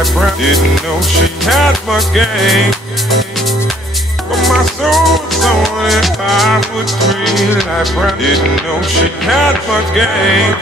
Didn't know she had much game. But my soul's only five foot three, like brown. Didn't know she had much game.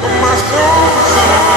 But my soul's only.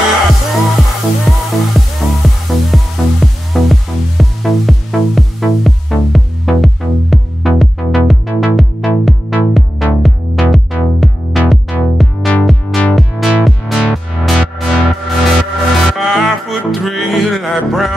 Five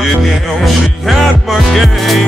know she had my game.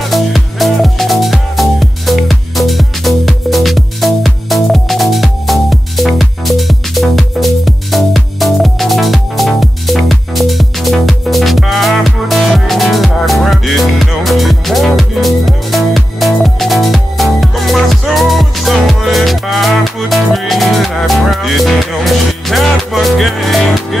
Had much game.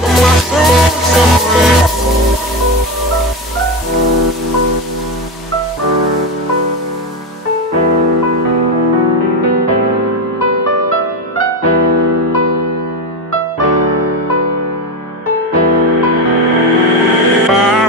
But my soul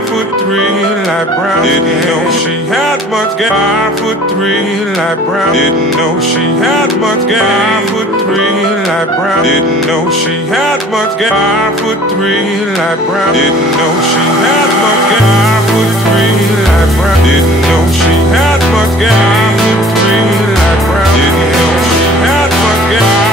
foot three, like brown. Didn't know she had much game. Five foot three, like brown. Didn't know she had much game. Five foot three, light Brown. Didn't know she had much game. Five foot three light Brown. Didn't know she had much game. Five foot three light Brown. Didn't know she had much game. Five foot three like Brown. Didn't know she had much gas.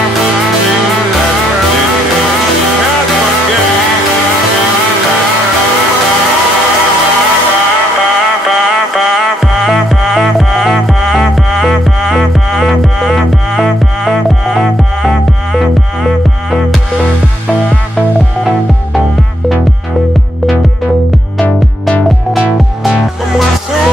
Bye.